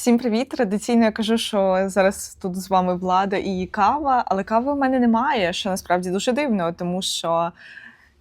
Всім привіт! Традиційно я кажу, що зараз тут з вами влада і кава, але кави в мене немає, що насправді дуже дивно, тому що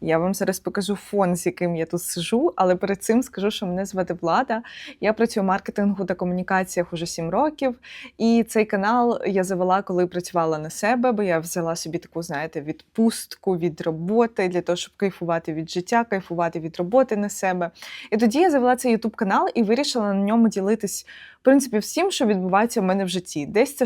я вам зараз покажу фон, з яким я тут сижу, але перед цим скажу, що мене звати Влада. Я працюю в маркетингу та комунікаціях уже 7 років. І цей канал я завела, коли працювала на себе, бо я взяла собі таку, знаєте, відпустку від роботи для того, щоб кайфувати від життя, кайфувати від роботи на себе. І тоді я завела цей ютуб канал і вирішила на ньому ділитись в принципі всім, що відбувається в мене в житті. Десь це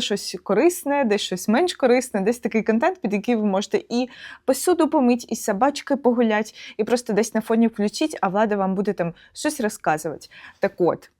щось корисне, десь щось менш корисне, десь такий контент, під який ви можете і посуду помить, і з собачкою погулять, і просто десь на фоні включіть, а влада вам буде там щось розказувати. Так от.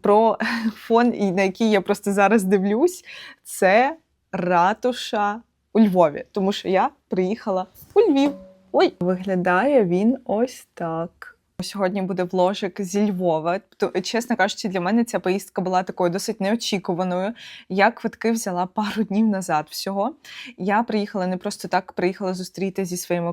Про фон, на який я просто зараз дивлюсь, це ратуша у Львові, тому що я приїхала у Львів. Ой, виглядає він ось так. Сьогодні буде вложик зі Львова. Чесно кажучи, для мене ця поїздка була такою досить неочікуваною. Я квитки взяла пару днів назад всього. Я приїхала не просто так, приїхала зустріти зі своїми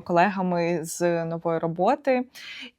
колегами з нової роботи.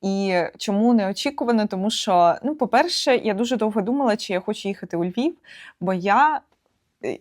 І чому неочікувано? Тому що, ну, по-перше, я дуже довго думала, чи я хочу їхати у Львів, бо я.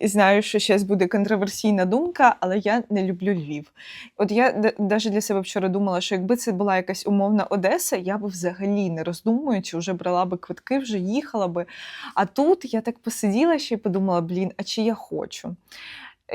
Знаю, що зараз буде контроверсійна думка, але я не люблю Львів. От я навіть для себе вчора думала, що якби це була якась умовна Одеса, я би взагалі не роздумуючи, вже брала би квитки, вже їхала би. А тут я так посиділа ще й подумала: блін, а чи я хочу?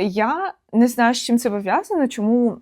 Я не знаю, з чим це пов'язано, чому.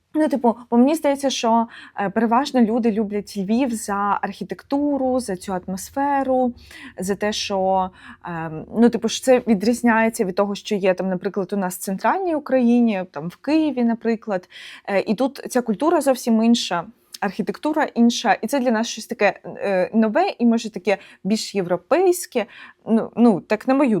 Ну, типу, бо мені здається, що е, переважно люди люблять Львів за архітектуру, за цю атмосферу, за те, що е, ну, типу, що це відрізняється від того, що є там, наприклад, у нас в центральній Україні, там в Києві, наприклад. Е, і тут ця культура зовсім інша. Архітектура інша, і це для нас щось таке е, нове і може таке більш європейське. Ну, ну так на мою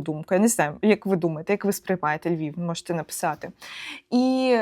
думку, я не знаю, як ви думаєте, як ви сприймаєте Львів, можете написати. І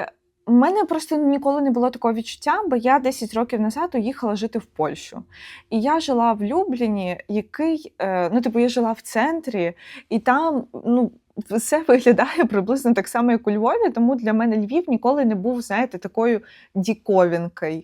у мене просто ніколи не було такого відчуття, бо я 10 років назад уїхала жити в Польщу. І я жила в Любліні, який, е, ну, типу, я жила в центрі, і там, ну. Все виглядає приблизно так само, як у Львові, тому для мене Львів ніколи не був, знаєте, такою діковінкою.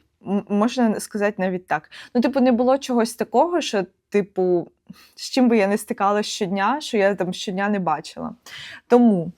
Можна сказати навіть так. Ну, типу, не було чогось такого, що, типу, з чим би я не стикала щодня, що я там щодня не бачила. Тому.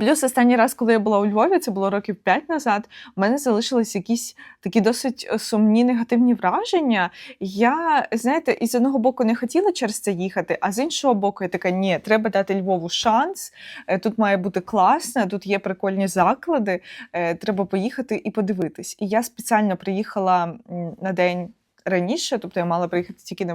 Плюс останній раз, коли я була у Львові, це було років 5 назад, у мене залишились якісь такі досить е, сумні негативні враження. Я, знаєте, із одного боку не хотіла через це їхати, а з іншого боку, я така, ні, треба дати Львову шанс. е, Тут має бути класно, тут є прикольні заклади, е, треба поїхати і подивитись. І я спеціально приїхала на день раніше, тобто я мала приїхати тільки на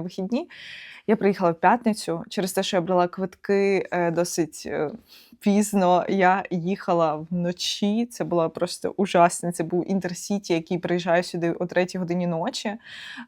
вихідні. Я приїхала в п'ятницю через те, що я брала квитки досить пізно. Я їхала вночі. Це було просто ужасно. Це був інтерсіті, який приїжджає сюди о третій годині ночі.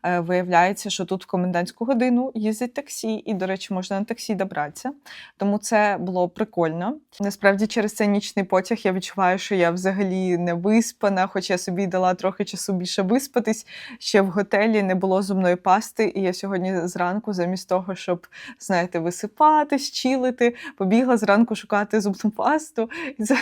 Е, Виявляється, що тут в комендантську годину їздить таксі, і, до речі, можна на таксі добратися. Тому це було прикольно. Насправді, через цей нічний потяг я відчуваю, що я взагалі не виспана, хоч я собі дала трохи часу більше виспатись. Ще в готелі не було зубної пасти, і я сьогодні зранку, замість того, щоб, знаєте, висипатись, чілити, побігла зранку шукати зубну пасту. І це,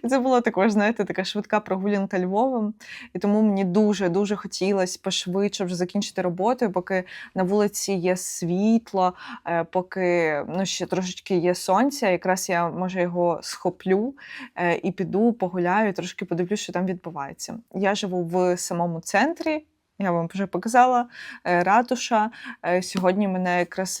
це була також, знаєте, така швидка прогулянка Львовом. І тому мені дуже-дуже хотілося пошвидше вже закінчити роботу, поки на вулиці є світло, е, поки ну, ще трошечки є сонця. Якраз я може його схоплю е, і піду, погуляю, трошки подивлюсь, що там відбувається. Я живу в самому центрі. Я вам вже показала е, ратуша. Е, Сьогодні мене якраз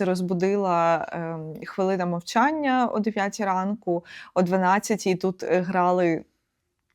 розбудила ем, хвилина мовчання о 9 ранку, о 12 тут е, грали,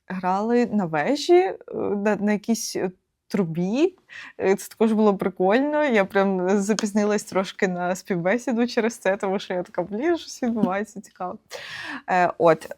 грали на вежі, на, на якійсь трубі. Це також було прикольно. Я прям запізнилась трошки на співбесіду через це, тому що я така, блін, щось відбувається цікаво. От.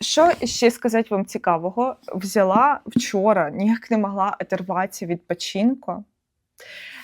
Що ще сказати вам цікавого? Взяла вчора, ніяк не могла оторватися від печінку.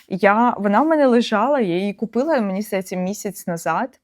Я, вона в мене лежала, я її купила, мені здається, місяць назад.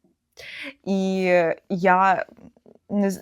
І я,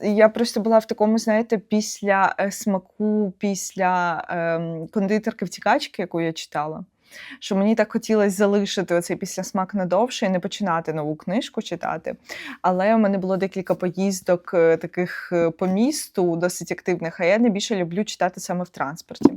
я просто була в такому, знаєте, після е, смаку, після ем, кондитерки втікачки, яку я читала. Що мені так хотілося залишити оцей післясмак надовше і не починати нову книжку читати. Але у мене було декілька поїздок е, таких е, по місту, досить активних, а я найбільше люблю читати саме в транспорті.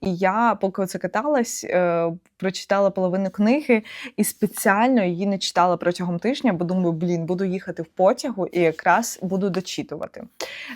І я, поки оце каталась, е, прочитала половину книги і спеціально її не читала протягом тижня, бо думаю, блін, буду їхати в потягу і якраз буду дочитувати.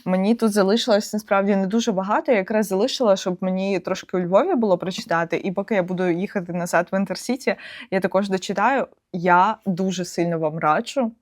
Мені тут залишилось насправді не дуже багато. Я якраз залишила, щоб мені трошки у Львові було прочитати. І поки я буду їхати назад в Інтерсіті, я також дочитаю. Я дуже сильно вам раджу.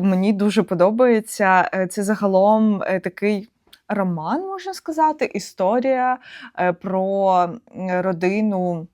Мені дуже подобається. Е, Це загалом е, такий. Роман, можна сказати, історія е, про родину,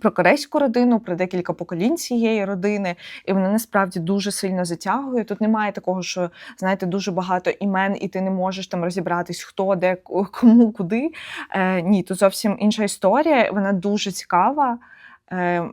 про корейську родину, про декілька поколінь цієї родини, і вона насправді дуже сильно затягує. Тут немає такого, що знаєте, дуже багато імен, і ти не можеш там розібратись, хто де кому куди. Е, ні, тут зовсім інша історія. Вона дуже цікава. Е,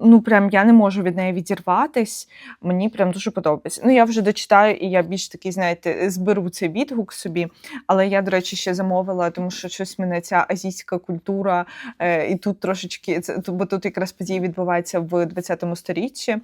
ну, прям я не можу від неї відірватись. Мені прям дуже подобається. Ну, я вже дочитаю, і я більш такий, знаєте, зберу цей відгук собі. Але я, до речі, ще замовила, тому що щось мене ця азійська культура, е, і тут трошечки, це, бо тут якраз події відбуваються в 20 сторіччі.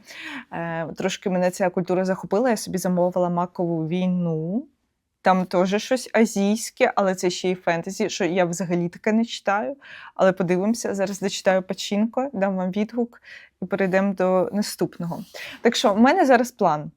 Е, трошки мене ця культура захопила. Я собі замовила макову війну. Там теж щось азійське, але це ще й фентезі, що я взагалі таке не читаю. Але подивимося, зараз дочитаю Пачінко, дам вам відгук і перейдемо до наступного. Так що, в мене зараз план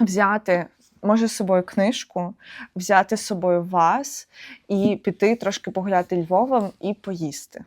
взяти, може, з собою книжку, взяти з собою вас і піти трошки погуляти Львовом і поїсти.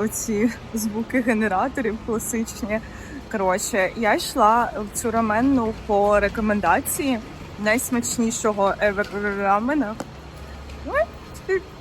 Оці звуки генераторів класичні. Коротше, я йшла в цю раменну по рекомендації найсмачнішого ever рамена. Ну,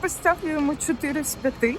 поставлю йому 4 з 5.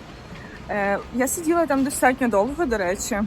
Е, я сиділа там достатньо довго, до речі,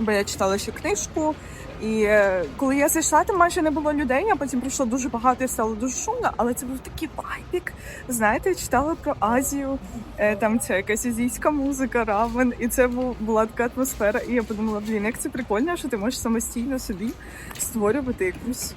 бо я читала ще книжку. І е, коли я зайшла, там майже не було людей, а потім прийшло дуже багато і стало дуже шумно, але це був такий вайбік. Знаєте, я читала про Азію, е, там ця якась азійська музика, рамен, і це була така атмосфера. І я подумала, блін, як це прикольно, що ти можеш самостійно собі створювати якусь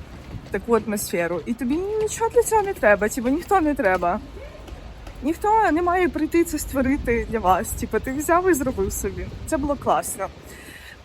таку атмосферу. І тобі нічого для цього не треба, типу ніхто не треба. Ніхто не має прийти це створити для вас. Типу, ти взяв і зробив собі. Це було класно.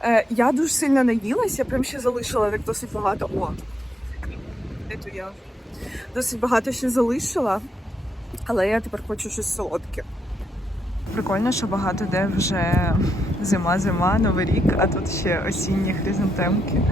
Е, я дуже сильно наїлась, я прям ще залишила так досить багато. О, де я? Досить багато ще залишила, але я тепер хочу щось солодке. Прикольно, що багато де вже зима-зима, новий рік, а тут ще осінні хризантемки.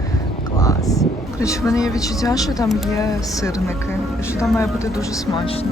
Клас. Коротше, в мене є відчуття, що там є сирники, і що там має бути дуже смачно.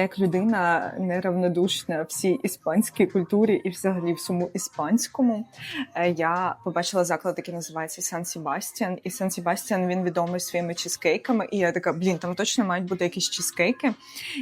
Як людина неравнодушна всій іспанській культурі і взагалі всьому іспанському. е, Я побачила заклад, який називається Сан Себастьян. І Сан Себастьян він відомий своїми чизкейками. І я така, блін, там точно мають бути якісь чизкейки.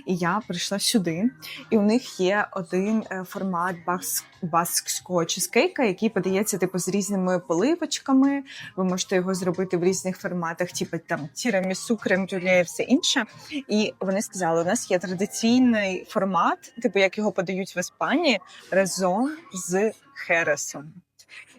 І я прийшла сюди, і у них є один е, формат баск, баскського чизкейка, який подається типу з різними поливочками. Ви можете його зробити в різних форматах, типу там тірамісу, крем-брюле і все інше. І вони сказали: у нас є традиційний формат, типу як його подають в Іспанії, разом з хересом.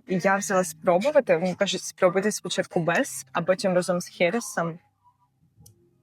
І я взяла спробувати. Мені кажуть, спробуйте спочатку без, а потім разом з хересом.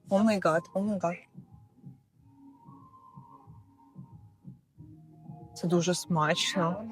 О май гад, о май гад. Це дуже смачно.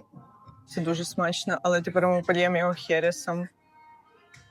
Це дуже смачно, але тепер ми польємо його хересом.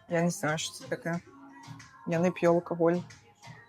Я не знаю, що це таке. Я не п'ю алкоголь.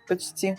Почти.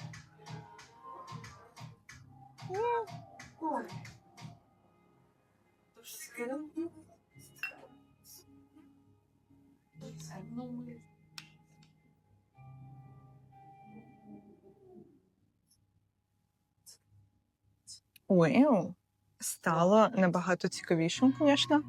Уеу. Стало набагато цікавішим, звісно.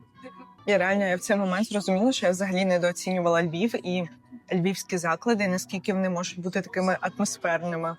Я реально я в цей момент зрозуміла, що я взагалі недооцінювала Львів і львівські заклади, наскільки вони можуть бути такими атмосферними.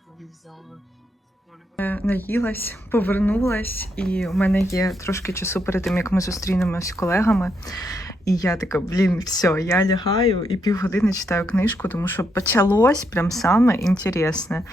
Наїлась, повернулась, і в мене є трошки часу перед тим, як ми зустрінемось з колегами. І я така, блін, все, я лягаю і півгодини читаю книжку, тому що почалось прям саме інтересне.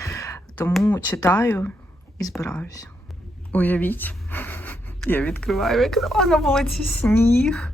Тому читаю і збираюсь. Уявіть, я відкриваю вікно, а на вулиці сніг.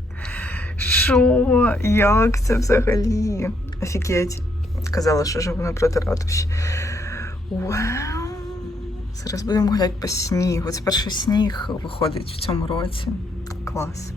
Що? Як це взагалі? Офігеть. Казала, що живу напроти ратуші. Вау! Зараз будемо гуляти по снігу. Це перший сніг виходить в цьому році. Клас.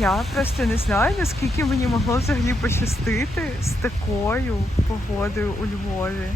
Я просто не знаю, наскільки мені могло взагалі пощастити з такою погодою у Львові.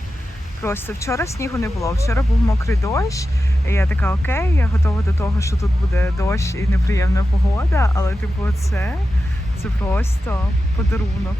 Просто вчора снігу не було. Вчора був мокрий дощ. І я така, окей, я готова до того, що тут буде дощ і неприємна погода, але типу, це, це просто подарунок.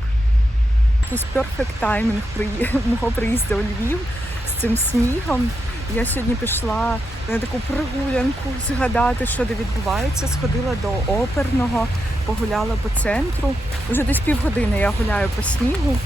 Якийсь перфект таймінг мого приїзду у Львів з цим снігом. Я сьогодні пішла на таку прогулянку згадати, що де відбувається. Сходила до оперного, погуляла по центру. Вже десь півгодини я гуляю по снігу.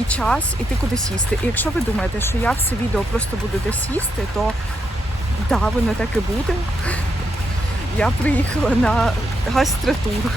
І час іти кудись їсти. І якщо ви думаєте, що я все відео просто буду десь їсти, то да, воно так і буде. Я приїхала на гастротур.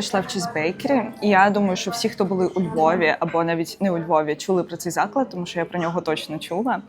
Прийшла в чізбейкері, і я думаю, що всі, хто були у Львові або навіть не у Львові, чули про цей заклад, тому що я про нього точно чула.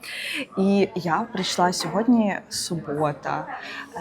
І я прийшла сьогодні субота,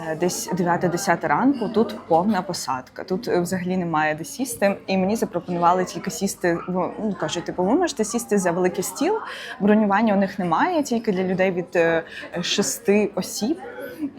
е, десь 9-10 ранку. Тут повна посадка. Тут е, взагалі немає де сісти. І мені запропонували тільки сісти. Ну ну, кажуть, типу, ви можете сісти за великий стіл. Бронювання у них немає, тільки для людей від е, шести осіб.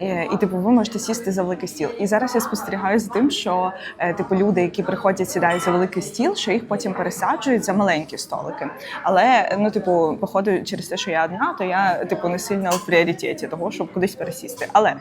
Е, І типу, ви можете сісти за великий стіл. І зараз я спостерігаю за тим, що е, типу люди, які приходять, сідають за великий стіл, що їх потім пересаджують за маленькі столики. Але ну, типу, походу, через те, що я одна, то я типу не сильно в пріоритеті того, щоб кудись пересісти. Але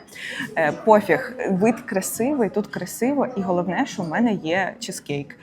е, пофіг, вид красивий, тут красиво, і головне, що в мене є чизкейк.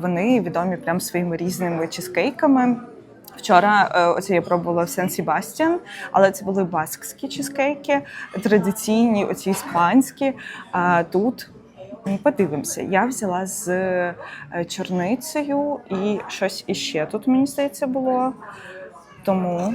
Вони відомі прям своїми різними чизкейками. Вчора е, оце я пробувала в Сен Себастьян, але це були баскські чизкейки, традиційні, оці іспанські. А тут подивимося. Я взяла з е, чорницею і щось іще тут, мені здається, було. Тому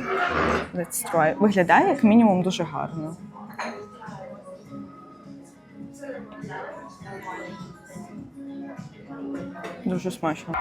let's try. виглядає як мінімум дуже гарно. Дуже смачно.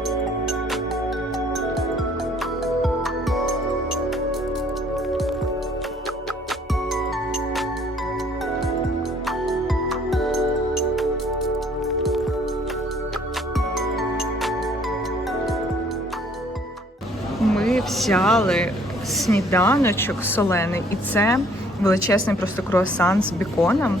Сніданочок солений, і це величезний просто круасан з біконом.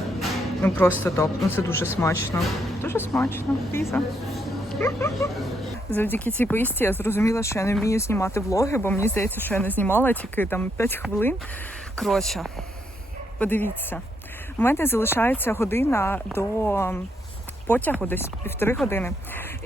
Ну просто топ. Ну це дуже смачно. Дуже смачно. Піза. Завдяки цій поїздці я зрозуміла, що я не вмію знімати влоги, бо мені здається, що я не знімала тільки там 5 хвилин. Коротше, подивіться. У мене залишається година до потягу, десь півтори години.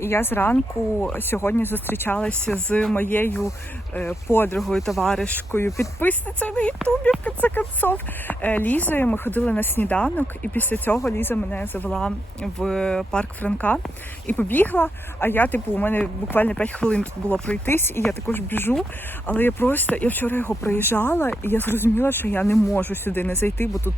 І я зранку сьогодні зустрічалася з моєю е, подругою, товаришкою, підписницею на Ютубі, в конце концов, е, Лізою. Ми ходили на сніданок, і після цього Ліза мене завела в парк Франка і побігла. А я, типу, у мене буквально 5 хвилин тут було пройтись, і я також біжу. Але я просто я вчора його проїжджала, і я зрозуміла, що я не можу сюди не зайти, бо тут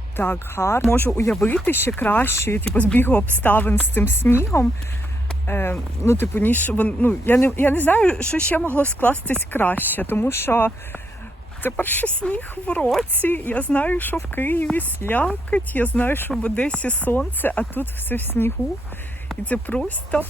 так гарно. Можу уявити ще краще, типу, збігу обставин з цим снігом. Е, ну, типу, ніж ну, я не я не знаю, що ще могло скластись краще, тому що це перший сніг в році. Я знаю, що в Києві слякоть, я знаю, що в Одесі сонце, а тут все в снігу. І це просто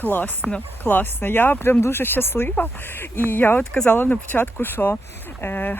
класно, класно. Я прям дуже щаслива. І я от казала на початку, що е,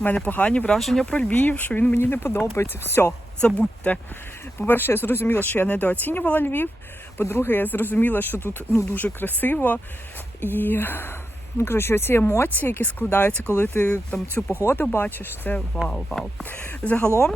в мене погані враження про Львів, що він мені не подобається. Все, забудьте. По-перше, я зрозуміла, що я недооцінювала Львів. По-друге, я зрозуміла, що тут ну дуже красиво. І ну, коротше, ці емоції, які складаються, коли ти там цю погоду бачиш, це вау, вау. Загалом, я не знаю, що ще могло скластись краще, тому що це перший сніг в році. Я знаю, що в Одесі сонце, а тут все в снігу. І це просто класно, класно. Я прям дуже щаслива. І я от казала на початку, що е, в мене погані враження про Львів, що він мені не подобається. Все, забудьте. По-перше, я зрозуміла, що я недооцінювала Львів. По-друге, я зрозуміла, що тут ну дуже красиво. І ну, коротше, ці емоції, які складаються, коли ти там цю погоду бачиш, це вау, вау. Загалом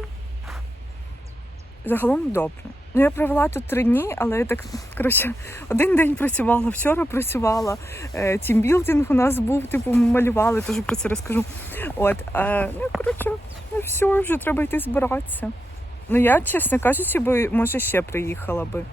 загалом добре. Ну, я провела тут три дні, але я так, коротше, один день працювала, вчора працювала. е, Тімбілдинг у нас був, типу, малювали, теж про це розкажу. От, е, ну, коротше, ну все, вже треба йти збиратися. Ну, я, чесно кажучи, би, може, ще приїхала би.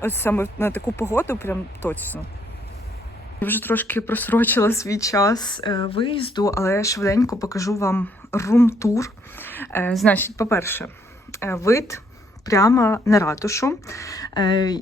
Ось саме на таку погоду, прям точно. Я вже трошки просрочила свій час е, виїзду, але я швиденько покажу вам рум-тур. Е, Значить, по-перше, е, вид прямо на ратушу.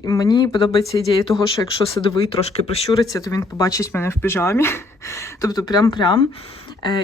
Мені подобається ідея того, що якщо садовий трошки прищуриться, то він побачить мене в піжамі. Тобто, прям-прям.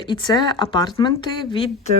І це апартменти від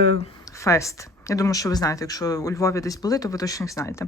Фест. Я думаю, що ви знаєте, якщо у Львові десь були, то ви точно їх знаєте.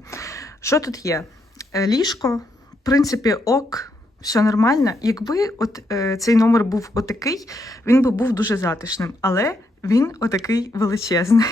Що тут є? Е, Ліжко, в принципі, ок, все нормально. Якби от е, цей номер був отакий, він би був дуже затишним, але він отакий величезний.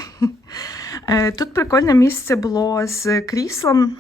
Е, тут прикольне місце було з кріслом,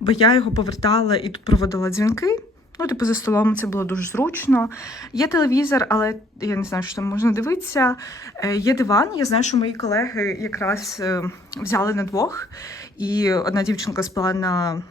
бо я його повертала і тут проводила дзвінки. Ну, типу, за столом це було дуже зручно. Є телевізор, але я не знаю, що там можна дивитися. Е, Є диван. Я знаю, що мої колеги якраз е, взяли на двох, і одна дівчинка спала на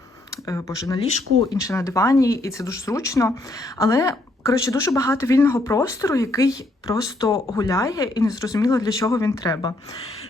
е, боже, на ліжку, інша на дивані, і це дуже зручно. Але коротше, дуже багато вільного простору, який просто гуляє, і не зрозуміло, для чого він треба.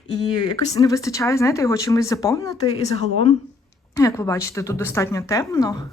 І якось не вистачає, знаєте, його чимось заповнити. І загалом, як ви бачите, тут достатньо темно.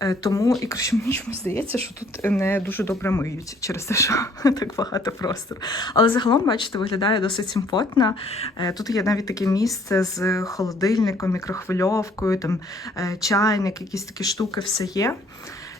Е, Тому і коротше, мені чомусь здається, що тут не дуже добре миють через те, що так багато простору. Але загалом, бачите, виглядає досить симпотно. Е, Тут є навіть таке місце з холодильником, мікрохвильовкою, там е, чайник, якісь такі штуки, все є.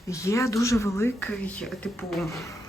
Є дуже великий, типу,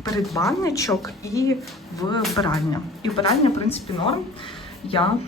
передбанничок і вбиральня. І вбиральня, в принципі, норм. Я,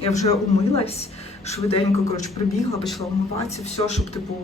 я вже умилась швиденько, коротше, прибігла, почала вмиватися, все, щоб типу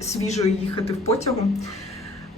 свіжо їхати в потягу.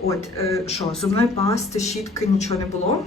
От, е, що, зубної пасти, щітки, нічого не було.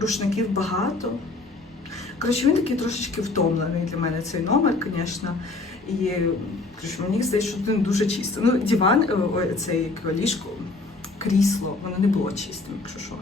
Рушників багато. Коротше, він такий трошечки втомлений для мене цей номер, звісно. І коротше, мені здається, що не дуже чисто. Ну, диван, е, цей ліжко, крісло, воно не було чистим, якщо що.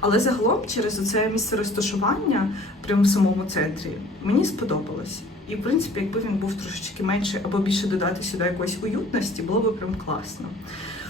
Але загалом через оце місце розташування, прямо в самому центрі, мені сподобалось. І, в принципі, якби він був трошечки менший або більше додати сюди якоїсь уютності, було б прям класно.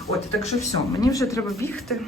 От, так що все, мені вже треба бігти.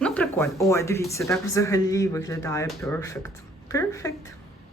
Ну, прикольно. Ой, дивіться, так взагалі виглядає perfect. Perfect.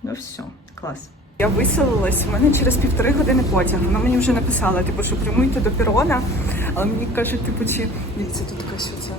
Ну все, клас. Я виселилась, у мене через півтори години потяг. Вона мені вже написала, типу, що прямуйте до перона, але мені кажуть, типу, чи дивіться, тут якась оця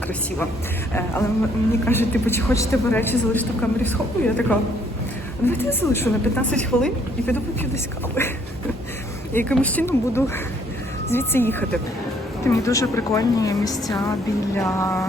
красиво. Е, Але мені кажуть, типу, чи хочете ви речі залишити в камері схову? Я така, давайте я залишу на 15 хвилин і піду поп'ю десь кави. І якимось чином буду звідси їхати. Є дуже прикольні місця біля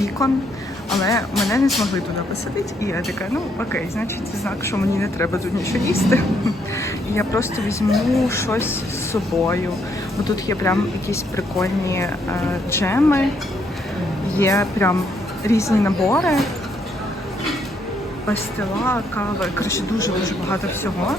вікон, але мене не змогли туди посадити. І я така, ну окей, значить, знак, що мені не треба тут нічого їсти. І я просто візьму щось з собою. Бо тут є прям якісь прикольні е, джеми, є прям різні набори. Пастила, кава, коротше, дуже-дуже багато всього.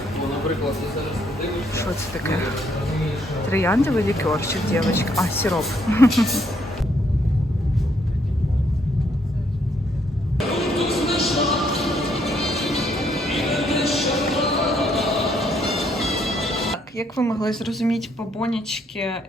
Що це таке? Трояндовий лікерчик, дівчинка. А, сироп. Як ви могли зрозуміти по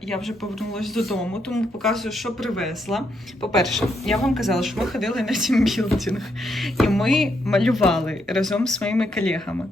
я вже повернулася додому, тому показую, що привезла. По-перше, я вам казала, що ми ходили на тімбілдинг, і ми малювали разом з моїми колегами.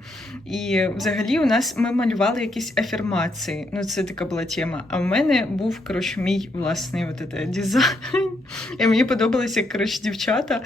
І взагалі у нас ми малювали якісь афірмації. Ну, це така була тема. А в мене був коротше, мій власний от це, дизайн. І мені подобалося, як коротше, дівчата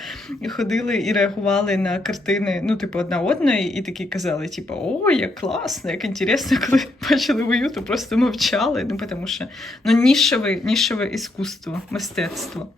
ходили і реагували на картини, ну, типу, одна одної, і такі казали, типу, о, як класно, як інтересно, коли бачили мою, то просто мовчали. Ну, тому що ну, нішеве, нішеве іскусство, мистецтво.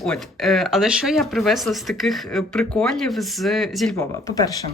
От, е, але що я привезла з таких е, приколів з, зі Львова? По-перше,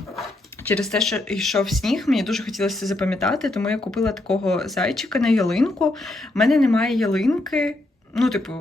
Через те, що йшов сніг, мені дуже хотілося запам'ятати, тому я купила такого зайчика на ялинку. У мене немає ялинки. Ну, типу,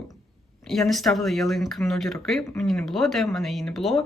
я не ставила ялинки минулі роки, мені не було де, в мене її не було.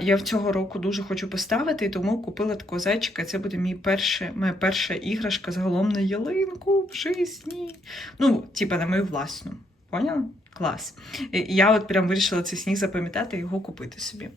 Я в цього року дуже хочу поставити, і тому купила такого зайчика. Це буде мій перше, моя перша іграшка загалом на ялинку в житті. Ну, типа на мою власну. Поняла? Клас. Я от прям вирішила цей сніг запам'ятати і його купити собі.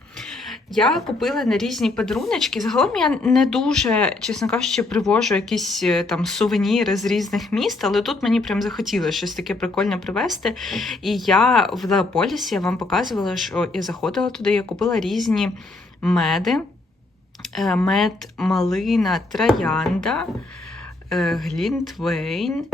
Я купила на різні подаруночки. Загалом я не дуже, чесно кажучи, привожу якісь е, там сувеніри з різних міст, але тут мені прям захотілося щось таке прикольне привезти. І я в Леополісі я вам показувала, що я заходила туди, я купила різні меди. Е, Мед, малина, троянда, е, глінтвейн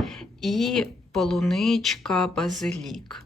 і полуничка базилік.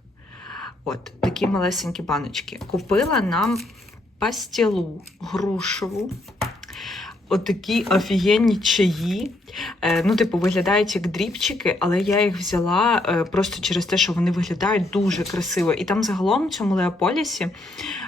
От такі малесенькі баночки. Купила нам пастілу грушеву. Отакі офігенні чаї. Е, ну, типу, виглядають як дрібчики, але я їх взяла е, просто через те, що вони виглядають дуже красиво. І там загалом в цьому Леополісі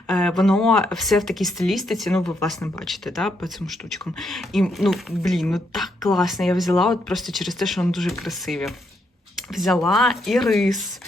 е, воно все в такій стилістиці. Ну, ви власне бачите, да, по цим штучкам. І ну, блін, ну так класно. Я взяла от просто через те, що вони дуже красиві. Взяла і рис.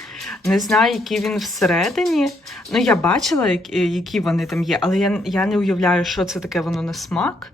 Не знаю, який він всередині. Ну, я бачила, які, які вони там є, але я, я не уявляю, що це таке воно на смак.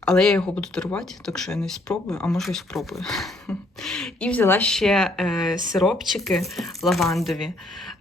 Але я його буду дарувати, так що я не спробую, а може і спробую. І взяла ще е, сиропчики лавандові.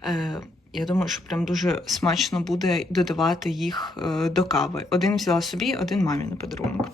Е, я думаю, що прям дуже смачно буде додавати їх е, до кави. Один взяла собі, один мамі на подарунок.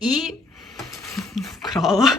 І вкрала.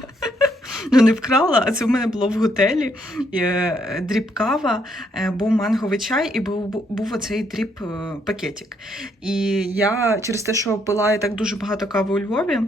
Ну, не вкрала, а це в мене було в готелі. Е, дріб кава, е, був манговий чай і був, був- оцей дріб е, пакетик. І я через те, що пила я так дуже багато кави у Львові,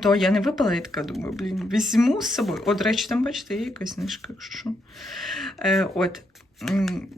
то я не випала, я така думаю, блін, візьму з собою. От, речі, там, бачите, є якась книжка, якщо що. Е, от,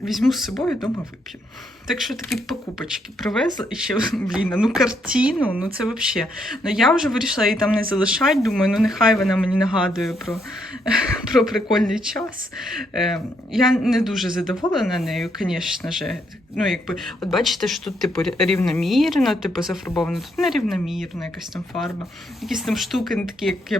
візьму з собою, вдома вип'ю. Так що такі покупочки привезла і ще, блін, ну картину, ну це взагалі. Ну я вже вирішила її там не залишати. Думаю, ну нехай вона мені нагадує про, про прикольний час. Е, я не дуже задоволена нею, звісно ж. Ну, якби, от бачите, що тут, типу, рівномірно, типу, зафарбовано, тут нерівномірно, якась там фарба. Якісь там штуки не такі, як я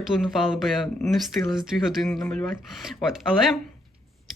планувала, бо я не встигла за дві години намалювати. От, але.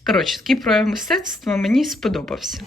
Коротше, такий прояв мистецтва мені сподобався.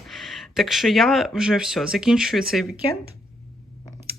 Так що я вже все, закінчую цей вікенд.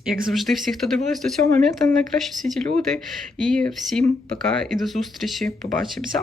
Як завжди, всі, хто дивились до цього моменту, найкращі світі люди. І всім пока і до зустрічі. Побачимося!